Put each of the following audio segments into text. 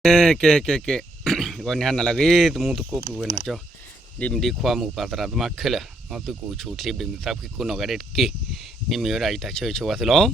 Eh, ke ke ke. Ko ni hana lagi temu tu ko pi wena cho. Dim di khwa mu pa tra tama khela. No tu ko chu tle be mi ta ki ko no ga de ke. Ni mi ra ita cho cho wa slo.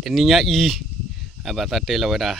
Te ni nya i. A ba ta te la wa da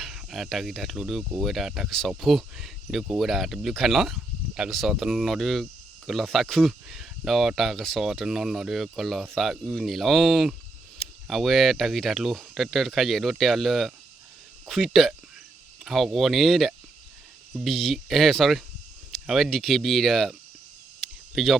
ta ki ta lu du ko wa da ta so phu. Du ko wa da w khan lo. Ta so to no du ko lo sa khu. Do ta so to no no du ko lo sa u ni lo. A we ta ki ta lu. Te te kha ye do te le. Khwi te. ဟောကောနေတဲ့ B အဲ sorry အဝဲ DKB တဲ့ပြကြော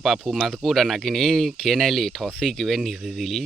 ပါဖူမှာတကူဒနာကိနေခဲနိုင်လေထော်စီကဝဲနေခီလီ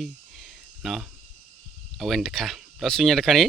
နော်အဝဲတခါတော့ဆုညတခါနေ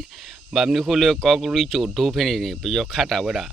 ဘာမနုခိုလေကောကရီချိုဒိုဖနေနေပြကြောခတ်တာဝဲတာ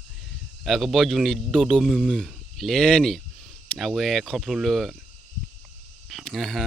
အကဘောဂျူနီဒိုဒိုမူမူလဲနေအဝဲခေါပလူလအဟာ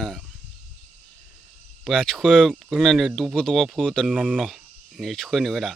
ပွားချွေကုနနေဒူဖူတော့ဖူတနော်နော်နေချွေနေဝဲတာ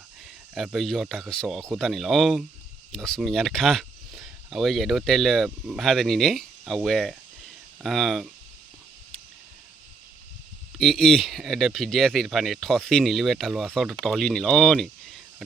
အပယောတာကစောအခုတနေလောတော့စမညာတခါအဝဲရတော့တဲလဟာဒနီနေအဝဲအာအေးအေးအဲ့ဒါ PDF ဒီဖာနေထော်စီနေလေဝဲတလောဆောတော်လီနေလောနေ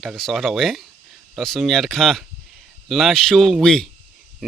တကစောတော့ဝဲတော့စမညာတခါလာရှိုးဝေ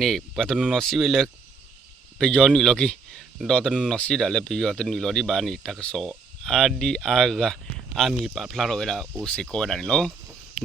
နေပတ်တနောစီဝဲလေပယောနီလောကီတော့တနောစီဒါလေပယောတနီလောဒီဘာနီတကစောအာဒီအာဂာအာမီပါဖလာတော့ဝဲတာအိုစေကောဒါနေလော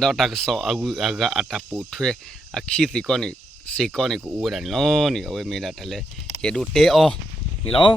တော့တကစောအကူအကအတပူထွဲအခီစီကောနေစေကောနေကိုဦးရန်လောနေအဝဲမေးတာတလဲရေတို့တဲအောနီလော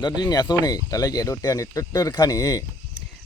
တော့ဒီညဆိုနေတလဲရေတို့တဲနေတွတ်တွတ်ခါနေ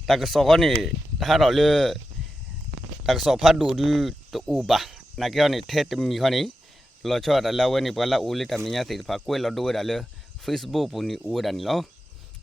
တကစောကောနေဒါတော့လေတကစောဖတ်ဒူဒီတူဘာနာကြောနေထဲတမီခနေလောချောတလာဝဲနေပလာဦးလေးတမညာစီဖာကွဲလောဒိုရလေ Facebook ပူနီဦးရန်လော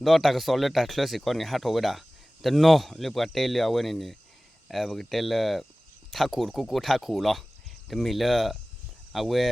တော့တကစောလက်တခလစီကောနေဟာထောဝဲတာတနောလေပတဲလေအဝဲနေနေ အဲဘကတဲလထာခုကိုကိုထာခုလောတမီလအဝဲ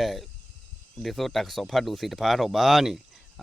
ဒီဆိုတက်ဆောဖတ်ဒူစီတဖာတော့ဘာနီ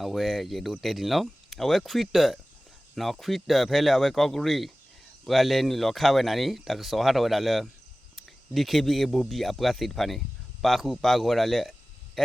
အဝဲရေဒူတဲတင်လောအဝဲခွီတနော်ခွီတဖဲလေအဝဲကော့ဂရီဘကလဲနီလောခဝဲနာနီတက်ဆောဟာတော့ဒါလေ DKBA ဘူဘီအပကစစ်ဖာနီပါခုပါဂောဒါလေ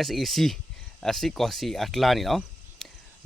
SAC အစစ်ကောစီအတလာနီနော်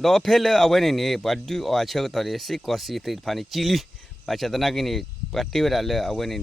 တော့ဖဲလေအဝဲနေနေဘဒူအချေတော့လေစစ်ကောစီစစ်ဖာနီချီလီဘာချတနာကိနေပတိဝရလေအဝဲနေ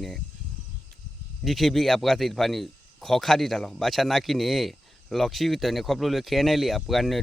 နေ DKB အပကတိဖာနီခေါ်ခါဒီတလောဘာချနာကိနေလောက်ရှိတနေခေါပလိုလေခဲနေလေအပကန်နေ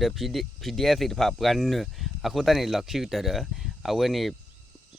PDF တိဖာပကန်နေအခုတနေလောက်ရှိတရအဝဲနေ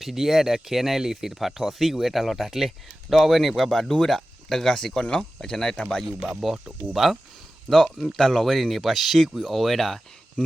PDF တဲ့ခဲနေလေတိဖာထော်စီဝဲတလောတတ်လေတော့အဝဲနေပဘာဒူရတကစီကွန်လောဘာချနာတဘာယူဘာဘောတူဘာတော့တလောဝဲနေပရှိကွီအဝဲတာ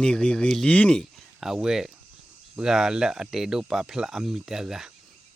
နေဂီဂီလီနီအဝဲဘာလက်အတေဒိုပါဖလာအမီတက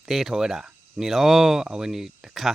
တဲထော်တာ နေလောအဝဲနေတခါ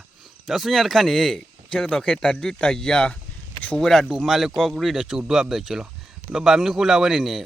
တော့ဆွညာတခါနေချက်တော့ခဲတဒူတယာချူဝရဒူမလေကောဂရီဒချူဒွတ်ပဲချလောတော့ဘာမနိခုလာဝဲနေနေ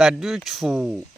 တဒူချူ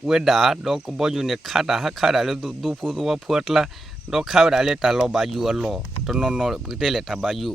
ဝဲတာတော့ကဘောယူနေခါတာဟခါတာလေဒူဒူဖူဒူဝဖွတ်လာတော့ခါတာလေတလောဘာယူအလောတော့နော်နော်တဲလေတဘာယူ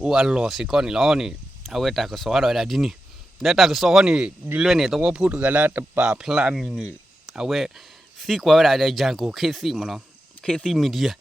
အိုအလောစီကောနေလောနေအဝဲတာကစောတော့ဒါဒီနီဒါတာကစောနေဒီလွဲနေတော့ဖူတကလာတပါဖလာမီနီအဝဲစီကွာရတဲ့ဂျန်ကိုခေစီမနော်ခေစီမီ ဒီယာ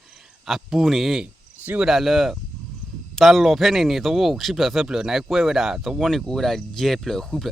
အပူနေစီဝဒါလတလောဖဲနေနေတော့ခိပလဖပလနိုင်ကွဲဝဒါတော့နေကိုဒါဂျေပလခုပလ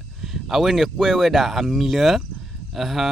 အဝဲနေကွဲဝဒါအမီလာအဟာ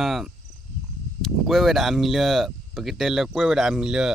ကွဲဝဒါအမီလာပကတဲလကွဲဝဒါအမီလာ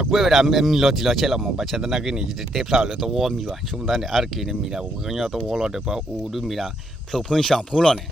အကွဲဝဒါအမီလာဒီလာချက်လာမဘာချတနာကနေတေဖလာလို့တော့မီပါချုံတန်းနေအာကီနေမီလာဘကညတော့ဝလောတဲ့ပါဦးဒူမီလာဖလုဖွန်းရှောင်းဖိုးလောနေ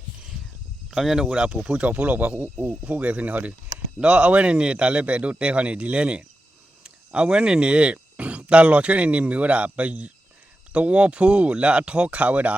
ကမ်းရနေဦးလာဖူဖူချော်ဖိုးလောပါဟူဟူကေဖင်းဟောဒီတော့အဝဲနေနေတာလည်းပဲတို့တဲခါနေဒီလဲနေအဝဲနေနေတာလော်ချွေနေနေမျိုးတာပဲတော့ဖူလာအထောခါဝဲတာ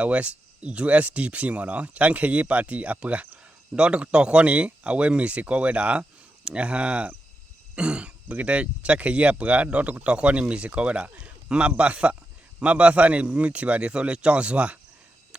အဝဲ USDP မနော်ချန်ခေးပါတီအပကဒေါ်တော့ခေါနေအဝဲမီစီကောဝဲတာအဟာဘကတဲ့ချက်ခေးအပကဒေါ်တော့ခေါနေမီစီကောဝဲတာမဘာသာမဘာသာနေမိတီပါဒီဆိုလေကြောင်းစွာ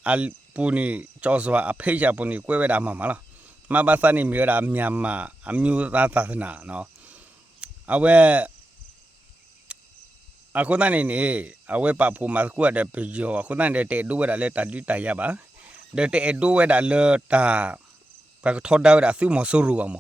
အ ပူနီကြောင်းစွာအဖေးချပူနီကွဲဝဲတာမှာမလားမဘာသာနေမျိုးတာမြန်မာအမျိုးသားသာသနာနော်အဝဲအခုတန်းနေနေအဝဲပဖို့မှာကုရတဲ့ပြောအခုတန်းတဲ့တဲ့ဒိုးဝဲတာလဲတတိတရပါတဲ့တဲ့ဒိုးဝဲတာလဲတာကထော်ဒါဝဲတာစုမဆိုးရူပါမ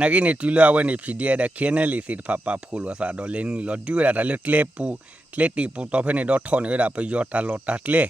နဂိနေတူလာဝဲနေဖီဒီရတဲ့ခဲနဲလီစီတဖပါဖို့လို့စာတော့လင်းလောဒူရတာလဲကလေပူကလေတီပူတော့ဖဲနေတော့ထော်နေတာပြောတာလောတာကလေ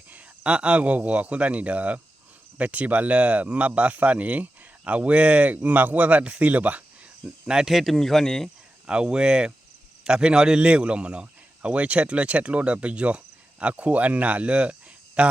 အာအာဂောဂောအခုတန်းနေတာပတိပါလဲမဘာသာနေအဝဲမဟွာသာစီလပါနိုင်ထဲတမီခနေအဝဲတာဖိနော်ဒီလေကိုလို့မနော်အဝဲချက်လက်ချက်လို့တော့ပယောအခုအနာလေတာ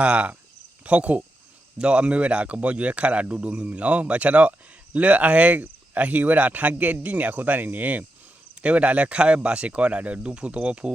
ဖောက်ခုတော့အမေဝဲတာကဘောရွေးခါတာဒူဒူမီမီနော်ဘာချတော့လေအဟဲအဟီဝဲတာထားကက်ဒီနေအခုတန်းနေတဲဝဲတာလဲခါဘာစီကောတာဒူဖူတော့ဖူ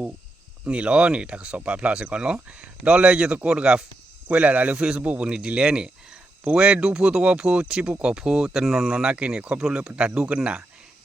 နီလောနီတကစောပါဖလာစကောနော်ဒေါ်လေရတကိုက ကွဲလာတာလေ Facebook ဘုန်ဒီလဲနေပဝဲဒူဖူတော့ဖူတိပုကောဖူတနော်နော်နာကိနေခေါပလိုလေပတာဒူကနာ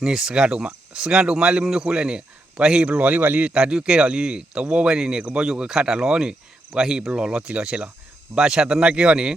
နေစကားတော့မစကားတော့မလိမနခုလဲနေပဟိဘလော်လီဝါလီတာဒူကဲတော်လီတော့ဝဲနေနေကဘောယုကခတ်တာလောနေပဟိဘလော်လော်တီလောချေလောဘာချတနာကေဟောနေ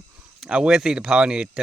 အဝဲစီတဖောင်းနေတ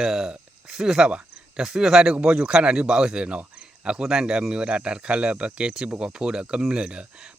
ဆူစားပါတဆူစားတဲ့ကဘောယုခတ်နာဒီဘာဝဲစေနော်အခုတန်ဒမီဝဒတာခလပကေတိဘကဖိုးဒကမ္လဒ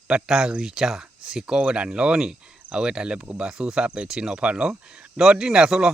ပတာရီချာစီကောဒန်လောနီ အဝဲတလည်းပကဘာဆူစားပဲချီနော်ဖာနော်ဒေါ်တိနာဆိုလော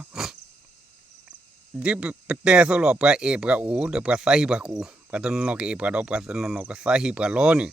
ဒီပတဲဆိုလောပအေပကအိုဒပဆိုင်ဘကူပတနောကေပကတော့ပတနောကဆိုင်ဘလောနီ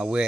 အဝဲ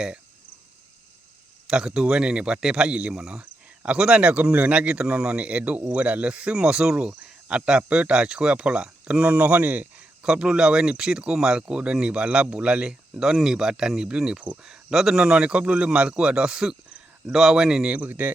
တကတူဝဲနေနေပတေဖာကြီးလီမနော်အခုတန်တဲ့ကမ္လနာကီတနောနောနေအဒူဝဲတာလဆုမဆူရူအတာပေတာချွေဖောလာတနောနောဟနီခေါပလူလာဝဲနိဖြစ်ကိုမာကိုဒနီဘာလာဘူလာလေဒေါနီဘာတန်နီဘလူနေဖို့ဒေါတနော်နော်နိခေါပလူလမာကိုအတော့စု ဒေါအဝဲနေနေဘုတဲ့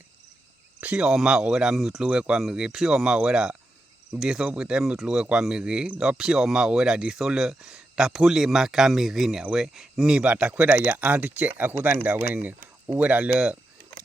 ဖီအော်မာဝဲတာမြူတလူဝဲကွာမီကြီးဖီအော်မာဝဲတာဒီဆိုဘုတဲ့မြူတလူဝဲကွာမီကြီးဒေါဖီအော်မာဝဲတာဒီဆိုလေတာဖူလီမာကာမီကြီးနေဝဲနီဘာတခွဲတာရအာတကျအခုတန်ဒါဝဲနေဝဲတာလေ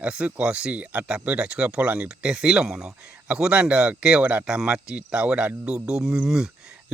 အစုကောစီအတပေတာချွေဖောလာနေတဲစီလမနော်အခုတန်ဒါကဲဝဲတာတမတီတာဝဲတာဒိုဒိုမီမီ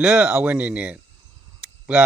လဲအဝဲနေနေပက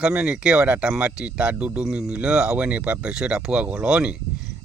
ခမနေကေဝဒတမတီတာဒူဒူမီမီလဲအဝဲနေပပရှတာဖူကောလောနီ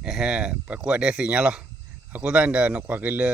အဲဟဲပကွက်တဲ့စီညာလောအခုတန်တဲ့နကွာကလေ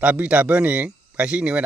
တပိတဘနေပရှိနေဝ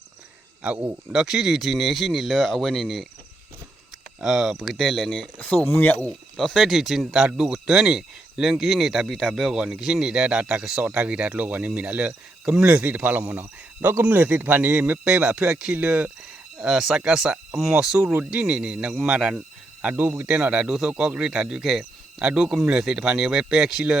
ဒနေတဲတီနေရှိနေလဲစုအူဒေါက်ရှိတီတီနေရှိနေလဲအဝဲနေနေအာပကတဲ့လည်းနေဆိုမူရအူတော့ဆက်တီတင်တာဒူတဲနေလင်ကြီးနေတပိတဘကောနေရှိနေတဲ့တာတကစောတကိတာလောကောနေမိနာလဲကမလေစီတဖာလောမနော်တော့ကမလေစီတဖာနေမပဲပါဖျက်ခီလေစကားစမောဆူရူဒီနေနေနမရန်အဒူဘတဲ့နော်ဒါဒူဆိုကော့ဂရစ်ဟာဒူခဲအဒူကမလေစီတဖာနေပဲပဲခီလေ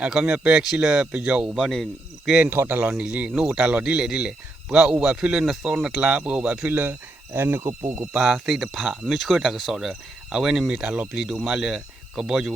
အခမပဲခီလေပကြောဘာနေကဲန်ထော်တလော်နီလီနိုတလော်ဒီလေဒီလေဘကဥဘာဖီလေနစောနတလာဘကဥဘာဖီလေအနကိုပူကပါစိတ်တဖာမစ်ခွတ်တကစော်တယ်အဝဲနေမီတာလော်ပလီဒိုမလေကဘောဂျူ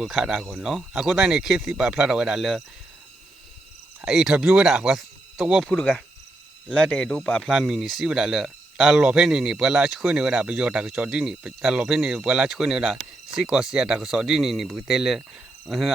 ခါတာကောနော်အခုတန်းနေခေစီပါဖလာတော့ဝဲတာလေအဲ့ထပြူဝဲတာကတော့ဖူးတကလက်တဲ့တို့ပါဖလာမီနီစီဝဲတာလေတာလော်ဖဲနေနေဘွဲလာချွေးနေဝဲတာဘယောတာကချော်တီနေတာလော်ဖဲနေဘွဲလာချွေးနေဝဲတာစီကောစီယာတာကစော်တီနေနေဘူးတဲလေ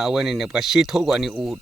အဝဲနေနေပရှေထုတ်ကောနီဦး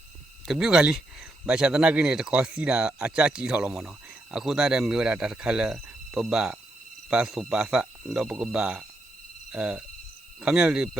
တပြူကလီဘာချာတနာကိနေတကောစီတာအကြကြည့်ထော်လို့မနော်အခုတည်းတဲ့မြေဝဲတာတခါလေပပပါစုပါဖတော့ပကဘာအဲခမရလီပ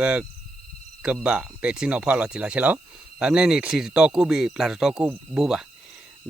ကဘာပေတီနိုဖာလာတီလာချေလောဘာမလဲနေခလီတော့ကိုဘေပလာတော့ကိုဘူပါ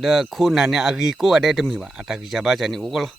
ဒခုနာနေအဂီကိုအတဲ့တမီပါအတကီကြပါချာနေဦးကလော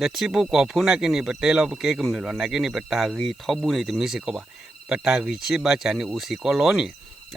ဒတိပုကောဖုနာကိနေပတဲလောပကေကမလောနာကိနေပတာဂီထောဘူးနေတမီစေကောပါပတာဂီချိပါချာနေဦးစီကောလောနေ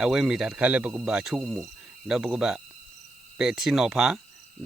အဝဲမီတာခါလေပကဘာချုမှုဒပကဘာပေတီနိုဖာ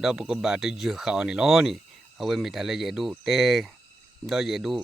ဒပကဘာတကြခေါနေလောနေအဝဲမီတာလေရဲ့တို့တဲတော့ရဲ့တို့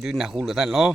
ဒီနာဟုလို့သန်လော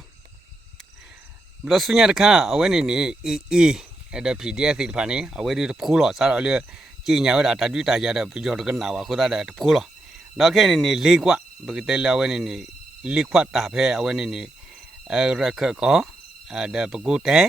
ဘလဆုညာတခါအဝဲနေနေအေးအေးအဲ့ဒါ PDF ဒီဖာနေအဝဲဒီတဖိုးလောစားတော့လေကြည်ညာဝတာတတူတာကြတဲ့ကြော်တကနာပါခိုးတာတဖိုးလော တော့ခဲနေနေလေးကွဘကတဲလအဝဲနေနေလေးခွတာဖဲအဝဲနေနေအဲရခကောအဲဒါပကုတဲ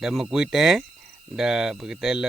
ဒါမကွေတဲဒါဘကတဲလ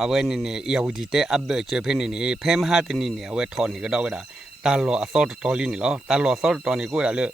အဝဲနေနေယာဝဒီတဲအဘချေဖဲနေနေဖဲမဟာတနီနေအဝဲထော်နေကတော့ဝဲတာတာလောအစောတော်လေးနေလောတာလောစောတော်နေကိုရလေ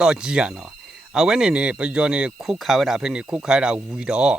တော့ကြီးရနော်အဝဲနေနေပကြောနေခုခါဝဲတာဖိနေခုခါတာဝီတော့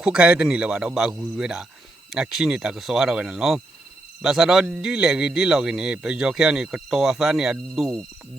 ခုခါတဲ့နေလောပါတော့ဘာဝီဝဲတာအခင်းနေတာကစောရတော့ဝဲနော် ဘာသာတော့ဒီလေကြီးဒီလောကနေပကြောခဲနေကတော့အသားနေဒူ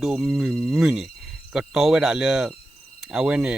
ဒူမီမီနေကတော့ဝဲတာလေအဝဲနေ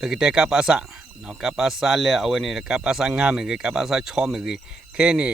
တကတဲ့ကပါစာနော်ကပါစာလေအဝဲနေကပါစာငါမေကပါစာချောမေခဲနေ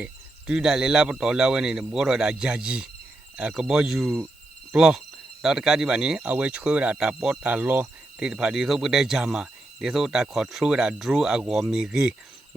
တူဒါလေလာပတော်လာဝဲနေဘောရတာဂျာကြီးအကဘောယူပလောတော့တကတိပါနေအဝဲချွေးတာတာပေါ်တာလောတိတဖာဒီသုတ်ပတဲ့ဂျာမာဒီသုတ်တာခေါ်ထရူတာဒရူအကောမီဂီ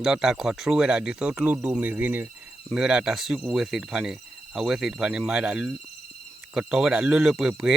တော့တာခေါ်ထရူတာဒီသုတ်လူဒူမီဂီနေမေရာတာစုကူဝဲစိတဖာနေ အဝဲစိတဖာနေမိုင်တာကတော့တာလွတ်လွတ်ပွေပွေ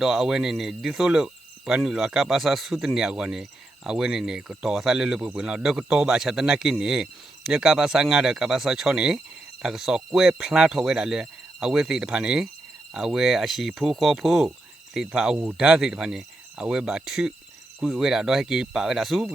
တော့အဝဲနေနေဒီသုတ်လို့ပန်နူလာကပါစာစုတနေကောနေအဝဲနေနေကတော့ဆာလွတ်လွတ်ပွေပွေတော့တော့ဘာချတနကိနေဒီကပါစာငါတဲ့ကပါစာချောနေဒါကစောကွဲဖလားထော်ဝဲတာလေအဝဲစီတဖာနေအဝဲအရှိဖူးခေါ်ဖူးစစေဖာအဝူဒါစေတဖာနေအဝဲဘာထုကွေဝဲတာတော့ဟကေပါဝဲတာစုပ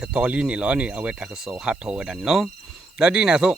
ကတဲ့လေတလော်ချီလေတတော်လီနေလောနေအဝဲတာကစောဟတ်ထောဝဲတာနော်ဒါဒီနာဆို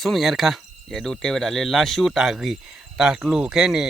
ဆုမရခါရဒိုတဲဝဲတာလေလာရှူတာဂီတာလူခဲနေ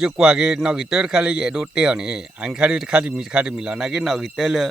ကြကွာကေနော်ဂီတဲခါလေရဒိုတဲနေအန်ခါရီတခါဒီမီခါဒီမီလောနာကေနော်ဂီတဲလေ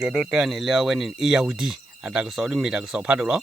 ရဒိုတဲနေလေဝဲနေအီယာဝဒီအတာကစောဒီမီတာကစောဖတ်တော့လော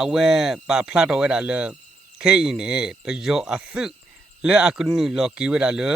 အဝဲပါဖလာတော်ဝဲတာလေခဲအင်းနေပယောအသုလေအကုနီလောကီဝဲတာလေ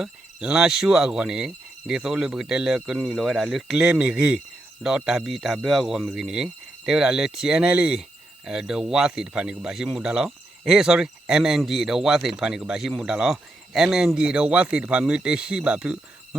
လာရှူအကောနေဒီဆိုလေဘကတဲလေကုနီလောဝဲတာလေကလေမီဂီ ဒေါ်တာဘီတာဘေအကောမီဂီနေတဲဝဲတာလေ TNL အဲဒဝါစီတဖာနေကဘာရှိမူတာလောအေး sorry MND ဒဝါစီတဖာနေကဘာရှိမူတာလော MND ဒဝါစီတဖာမြတေရှိပါဖူ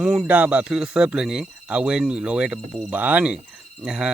မူတာပါဖူဆပ်ပလနေအဝဲနီလောဝဲတပူပါနေဟာ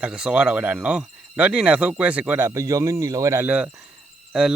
တကစောရဝဒါနော်တော့ဒီနာဆိုကွဲစကောတာပယောမီနီလောဝဲတာလေ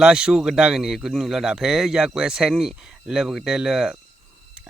လာရှုကဒါကနေကုနီလောတာဖဲရကွဲဆဲနီလေဘကတဲလေ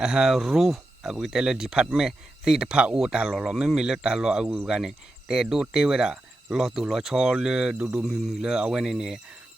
အဟာရူအဘကတဲလေ department စီတဖာအိုတာလောလောမမီလေတာလောအကူကနေတဲဒိုတဲဝဲတာလောတူလောချောလေဒူဒူမီမီလေအဝဲနေနေ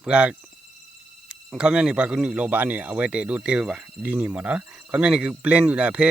ပကခမရနေပါကုနီလောဘာနေအဝဲတဲဒိုတဲပါဒီနီမနော်ခမရနေက plan ယူတာဖဲ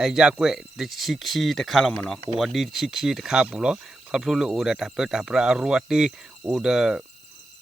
အရကွဲတချီခီတခါလောမနော်ကိုဝဒီချီခီတခါပူလောခဖလူလိုအိုဒတာပတာပရာရူဝတီအိုဒ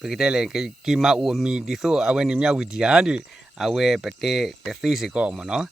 ပကတဲလေကီမာအိုမီဒီဆိုအဝဲနေမြဝီဒီယာဒီအဝဲပတဲပသိစီကောမနော်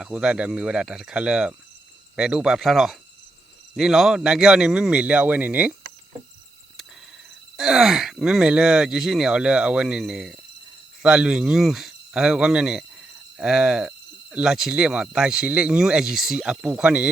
အခုသားတမီဝဒတာတခါလဲဘ ယ်ဒိုပါဖလာတော့ဒီနော်နကြောနေမိမိလဲအဝဲနေနေမိမိလဲကြည့်ရှိနေအောင်လဲအဝဲနေနေစာလွေ news အဲကောမြနေအဲလာချီလေမှာတာချီလေ new agency အပူခနေ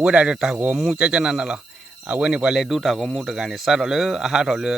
ဝဒတာတာကိုမူကြကြနာနာလားအဝဲနေပါလေဒူတာကိုမူတကနေစတော့လေအဟာတော့လေ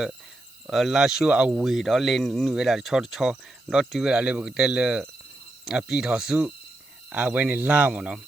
လာရှူအဝေတော့လေနူရတာချောချောတော့တူရလေဘကတဲလေအပြီတော်စုအဝဲနေလာမနော်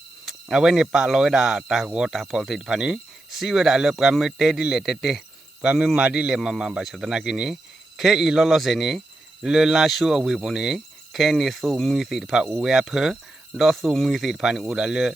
အဝဲနေပါလောတာတာကိုတာဖော်သိဖာနီစီဝဒါလေပကမတဲဒီလေတဲတဲပကမမာဒီလေမမဘာချတနာကိနီခဲဤလောလောစေနီလေလာရှူအဝေပုံနေခဲနေဆိုမီစီတဖာဝဲဖဲတော့ဆိုမီစီတဖာနေဦးဒါလေ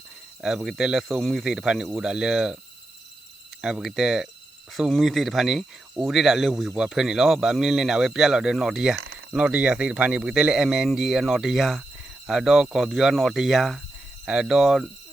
ဘကတဲလေဆိုမီစီတဖာနေဦးဒါလေအဘကတဲဆိုမီစီတဖာနေဦးရတာလေဝေဘွားဖဲနေလောဗာမင်းလင်းနာဝဲပြက်လောက်တဲ့နော်ဒီယာနော်ဒီယာစီတဖာနေဘကတဲလေ MND နော်ဒီယာအတော့ကော်ဘီယာနော်ဒီယာအတော့ဖီဒီ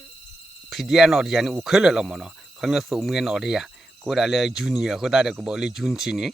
ယာနော်ဒီယာနေဦးခဲလေလောမနော်ခမျိုးဆိုမီနော်ဒီယာကိုဒါလေဂျူနီယာခိုတာတဲ့ကိုဘောလေဂျွန်းချီနေ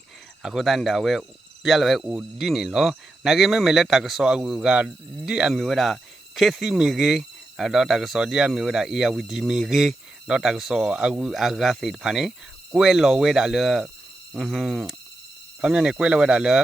အခုတန်ဒါဝဲပြက်လည်းဦးဒီနေလောနာကေမဲမဲလက်တကဆောအကူကဒီအမျိုးဒါခေစီမီကေတော့တကဆောဒီအမျိုးဒါအေယာဝီဒီမီကေတော့တကဆောအကူအာဂါစိတ်ဖာနေကွဲလော်ဝဲတာလေဟွန်းဖမ်းမြနေကွဲလော်ဝဲတာလေ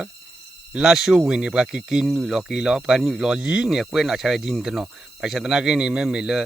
လာရှိုးဝင်နေပါကီကင်းနူလော်ကီလော်ပန်နူလော်လီနေကွဲနာချဲဒီနတနောပါချတနာကိနေမဲမဲလေ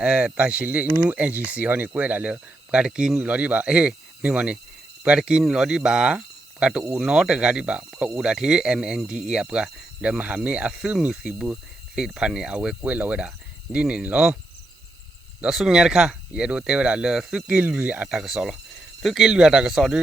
အဲတာရှိလီ new NGC ဟောနေကွဲတာလေပါကီနူလော်ဒီပါအေးမိမနေပါကီနူလော်ဒီပါပကတူနောတဂါဒီပါပကဥဒါသေး MNDA ပကဒမဟာမေအဖူမီဖီဘူဖိတ်ဖာနေအဝဲကွဲလောဝဒါဒီနေလောဒဆုမြရခရေဒိုတဲဝဒါလသုကီလူအတာကဆောလောသုကီလူအတာကဆောဒီ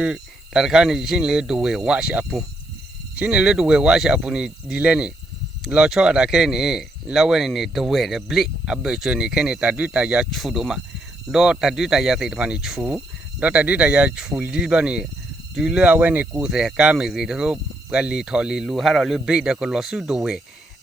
တရခါနေရှင်လေဒဝဲဝါရှာပူရှင်လေဒဝဲဝါရှာပူနေဒီလဲနေ လောချောအတာခဲနေလောဝဲနေနေဒဝဲတဲ့ဘလစ်အဘေချွနေခဲနေတာတူတရာချူတော့မှာတော့တတူတရာစိတ်တဖာနေချူတော့တတူတရာချူလီပါနေဒီလအဝဲနေကိုစေကာမေကြီးတို့ကလီထော်လီလူဟာတော့လေဘိတ်တကလောစုဒဝဲ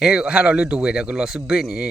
ဟဲဟာတော့လေဒဝဲတကလောစုဘိတ်နေ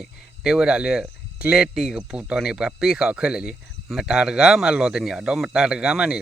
တဲဝဲတာလေကလက်တီကပူတော်နေပါပိခါခွဲလေလေမတာတကားမလောတဲ့နေတော့မတာတကားမနေ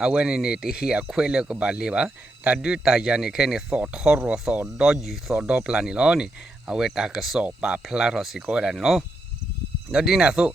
အဝဲနေနေတဟီအခွဲလေကပါလေပါတဒုတာရနေခဲနေစောထောရောစောဒေါ်ဂျူစောဒေါ်ပလာနီလောနေအဝဲတာကစောပါဖလာရောစီကောရနော်တော့ဒီနာဆို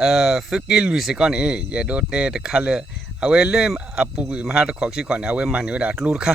အဲဖကီလူစီကောနေရတော့တဲ့တခါလေအဝဲလဲအပူမဟာတခေါခိခွန်အဝဲမန်နေတာတလူခါ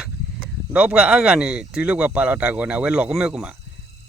တော့ပကအကနေဒီလောက်ကပါလာတာကောနအဝဲလောကမဲကမှာ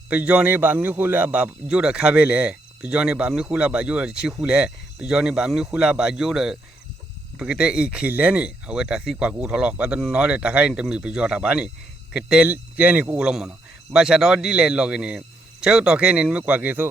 ပကြောနေဘာမျိုးခုလာဘာဂျိုးတခါပဲလေပကြောနေဘာမျိုးခုလာဘာဂျိုးချီခုလေပကြောနေဘာမျိုးခုလာဘာဂျိုးတဲ့ ပကတဲ့အခီလဲနေအဝဲတစီကွာကူထော်လောပဒနော်တဲ့တခိုင်းတမီပကြောတာဘာနေကတဲကျဲနေကူလုံးမနော်ဘာချတော့ဒီလေလောကနေကျဲတော့ခဲနေမြကွာကေဆို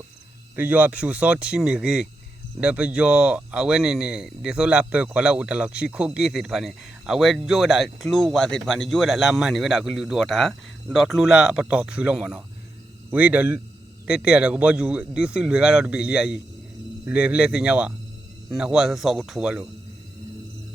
ပကြောဖြူစောတီမီကြီးဒပကြောအဝဲနေနေဒီဆိုလာပေခေါ်လာဦးတလောက်ချီခိုကိစစ်ဖာနေအဝဲဂျိုဒါကလူ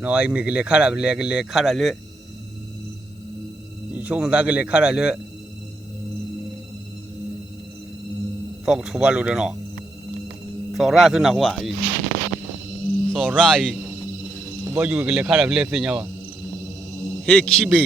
ဝါစစ်ဖာနေဂျိုဒါလာမန်နေဝဒါကလူဒေါ်တာဒေါ်ကလူလာပတော်ဖြူလုံးမနော်ဝေးဒတဲတဲရကဘောဂျူဒီစီလွေကတော့ဘီလီယာကြီးလွေဖလက်စညာဝနဟွာဆောကထူဘလို့နော်အိုင်မီကလေးခါရဘလေကလေးခါရလေချုံသားကလေးခါရလေတော့ထဘလို့တော့စောရစနာဟွာဤစောရဤဘောယူကလေးခါရဖလက်စညာဝဟေခိဘေ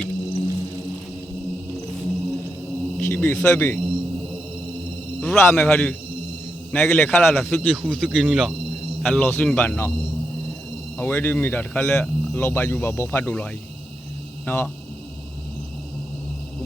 ခိဘေဆဘေရာမေခါဒီနိုင်ကလေးခါလာလာစုကီခူစုကီနီလောအလောစွန်ဘန်နော် အဝဲဒီမီတာတခါလဲလောဘယူပါဘောဖတ်တူလောဤနော်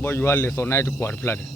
ဘောယူရလေစောနိုင်တကွာဖလာတယ်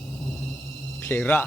ခေရာ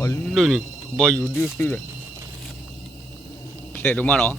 အလူနီဘောယူဒီစီရဖလေလုံးမနော်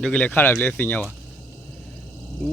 ဒီကလေးခါရပလေစင်ညာပါ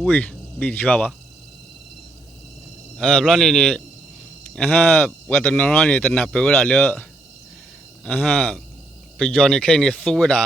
ဝေးဘီချာပါအဲဘလနေနေအဟာဝတ်တနော်နေတနာပေဝလာလေအဟာပကြောနေခိုင်နေသုဝတာ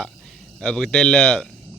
ဘကတဲလ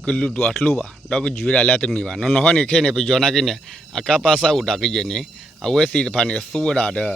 ကလူဒွာထလူပါတော့ကဂျူရလာတမီပါနော်နော်ဟနေခိုင်နေပကြောနာကိနေအကပါစာဥတာကိနေအဝဲစီတဖာနေသုဝတာတဲ့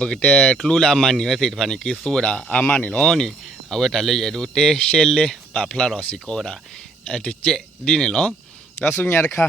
ဘကတဲ့ကလူလာမနီဝဲစိတဖာနေကီဆူရာအာမနီလောနီအဝဲတလေရဒိုတေရှဲလေပါဖလာရောစီကောရာအတကျက်ဒီနေလောဒါဆုညာတခါ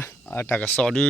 တကစော်ဒီ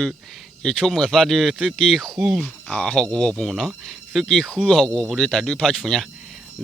ရေချုံမသာဒီသကီခူအာဟောကောပုံနော်သကီခူဟောကောဘူတတူဖာချုံညာ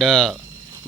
ဒါ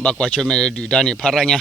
ဘကွာချမဲဒီဒါနေဖာရညာ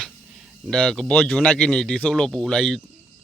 ဒါကဘောဂျူနာကိနေဒီဆိုလိုပူလိုက်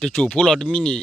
တချို့ဖိုးလို့တမီနီ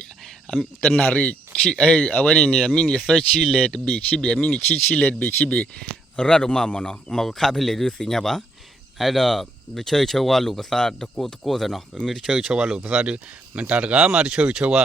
တနာရီခိအဲအဝဲနေနေမီနီဆချီလက်ဘီခိဘီမီနီခိချီလက်ဘီခိဘီရတ်မမနော်မခဖလေရစီညာပါအဲ့တော့ဘချေချေဝါလူပစာတကိုတကိုစနော်မီချေချေဝါလူပစာဒီမန်တာကမတချေချေဝါ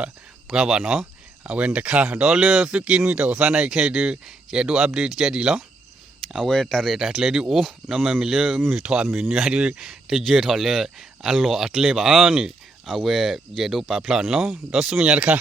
ဘကပါနော်အဝဲတခါဒေါ်လစကင်းဝီတော့စနိုင်ခဲဒီကျေဒူ update ချက်ဒီလော အဝဲတရတာလေဒီအိုနော်မမီလေမီထွာမီညာဒီတကျေထော်လေအလောအတလေပါနီအဝဲကျေဒူပါဖလန်နော်ဒေါ်စုညာတခါ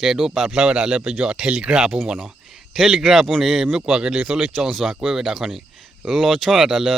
ကျေဒူပါဖလာဝဒါလေပကြော Telegram ဘုံပေါ့နော် Telegram ဘုံနေမြကွာကလေးဆိုလို့ကြောင်းစွာကွဲဝဲတာခေါနေလောချောတာလေ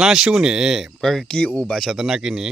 လာရှုနေဘကီအိုဘာချတနာကိနေ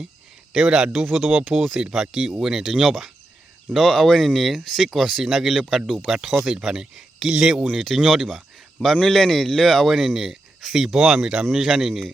တေဝဒါဒူဖိုတောဖိုစိတ်ဖာကီအိုနေတညောပါတော့အဝဲနေနေစစ်ကောစီနာကိလေပတ်ဒူပတ်ထောစိတ်ဖာနေကီလေအိုနေတညောဒီပါ ဘာမနလဲနေလေအဝဲနေနေစီဘောအမီတာမနိချာနေနေ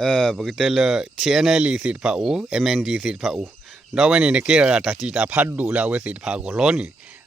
အဲဘကတဲလ TNL စိတ်ဖာအို MND စိတ်ဖာအိုတော့ဝဲနေနေကေရတာတီတာဖတ်ဒူလာဝဲစိတ်ဖာကိုလောနီ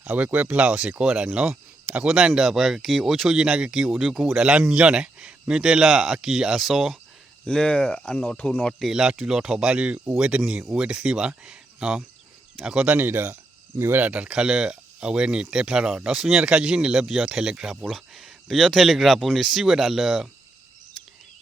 အဝဲကွဲဖလောက်စီကောရန်နော်အခုတန်တဘကီအိုချိုဂျီနာကီအိုဒူကူဒါလာမီရနေမီတဲလာအကီအစောလေအနော်ထိုနော်တေလာတူလောထောပါလီဦးဝဲတနီဦးဝဲတစီပါနော်အခုတန်နေတော့မီဝဲတာတခါလေအဝဲနေတဲဖလာတော့တော့ဆုညာတခါကြီးနေလေပြော Telegram ပို့လို့ ပြော Telegram ပို့နေစီဝဲတာလေ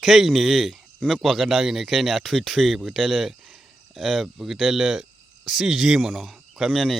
ခဲနေမကွာကဒါကနေခဲနေအထွေထွေဘူးတဲလေအဲဘူးတဲလေစီကြီးမနော်ခွမ်းမြနေ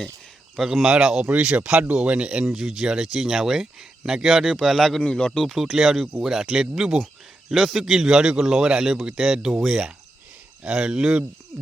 ပကမာရာ operation ဖတ်တော့ဝဲနေ NUG ရတဲ့ကြီးညာဝဲနကေရဒီပလာကနူလော်တူဖလူတလေရီကိုဝဲတာလက်ဘလူဘူးလောစကီလျော်ရီကိုလောဝဲတာလေဘကတဲ့ဒိုဝဲရအဲလူ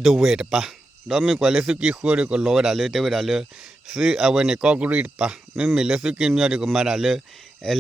ဒိုဝဲတပါတော့မကွာလေစကီခိုရီကိုလောဝဲတာလေတဲဝဲတာလေစီအဝဲနေကော့ဂရစ်ပါမင်းမလေစကီမြော်ရီကိုမာတာလေ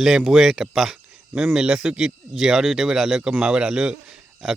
လေဘွဲတပါမင်းမလေစကီဂျေရီတဲဝဲတာလေကမာဝဲတာလေ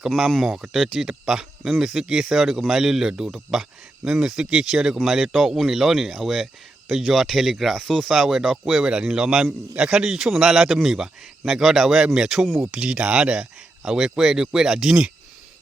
ကမမောကတတိတပါမမစကိဆရကမိုင်လလဒူတပါမမစကိချရကမိုင်လတော့ဦးနီလောနီအဝဲပယောတယ်လီဂရာဆူစာဝဲတော့ကွဲဝဲတာဒီလောမအခါဒီချုံမသားလာတမီပါနကောတာဝဲမြေချုံမှုပလီတာတဲ့အဝဲကွဲဒီကွဲတာဒီနီ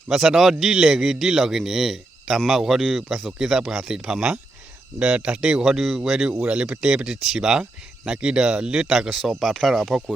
ဘာစတော့ဒီလေကြီးဒီလောကင်းနေတမဟောဒီပစုကိသပခါသိဖာမ ဒါတတေဟောဒီဝဲဒီဦးရလေပတေပတိချီပါနကိဒလေတာကစောပါဖလာတော့ဖောက်ခု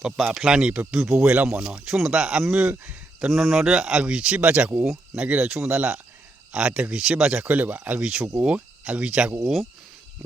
ပပဖလာနီပပူဘဝဲလောက်မနော်ချုံမသားအမျိုးတနော်နော်တဲ့အဂီချိပါချာကိုနကေရချုံတလာအာတဂီချိပါချာခွဲလေပါအဂီချုကိုအဂီချာကို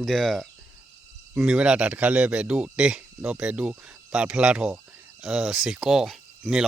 တဲ့မီဝရတာတခါလဲပဲဒုတေတော့ပဲဒုပါဖလာတော့အဲစေကောနေ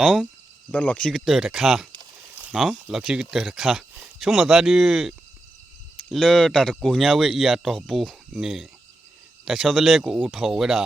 လောတော့လောက်ချိကတဲ့တခါနော်လောက်ချိကတဲ့တခါချုံမသားဒီလေတာတကိုညာဝဲအရာတော့ပူနေတချောတလဲကိုထော်ဝဲတာ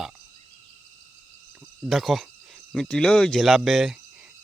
ဒခောမီတီလိုဂျေလာဘဲ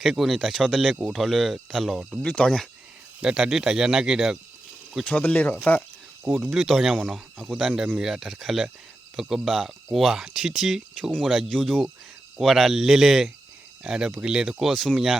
ခေကိုနေတာချောတလက်ကိုထော်လဲတလောဒူဘလီတော်ညာလက်တတိတရနာကေတဲ့ကိုချောတလက်တော့သာကိုဒူဘလီတော်ညာမနော်အခုတန်တယ်မီရာတခါလဲပကဘာကွာတီတီချုံမရာဂျိုဂျိုကွာရာလေလေအဲ့ဒါပကလေတကိုဆုမညာ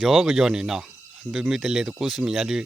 ကြောကြောနေနော်ဘမီတလေတကိုဆုမညာဒီ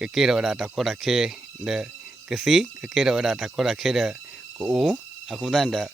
ကကေရဝတာတခေါ်တာခဲတဲ့ကစီကကေရဝတာတခေါ်တာခဲတဲ့ကိုအခုတန်တဲ့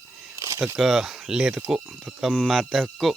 ပကလေတကိုပကမတကို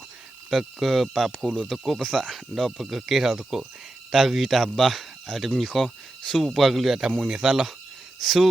ပကပဖူလိုတကိုပစတော့ပကကေထောတကိုတာဂီတာဘာအဒမီခောစူပကလျာတမူနေသလောစူ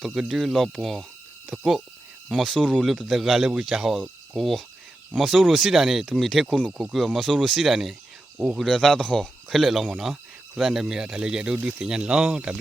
ပကဒူလောပေါ်တကိုမဆူရူလပတဂါလေဘူချာဟောကိုမဆိုးရစီတာနေတမီထဲခုနကိုကူမဆိုးရစီတာနေအိုခုရသာတော့ခဲလက်လောမနော် ခသနေမီတာဒါလေးကျဒုဒုစညန်လောတဘ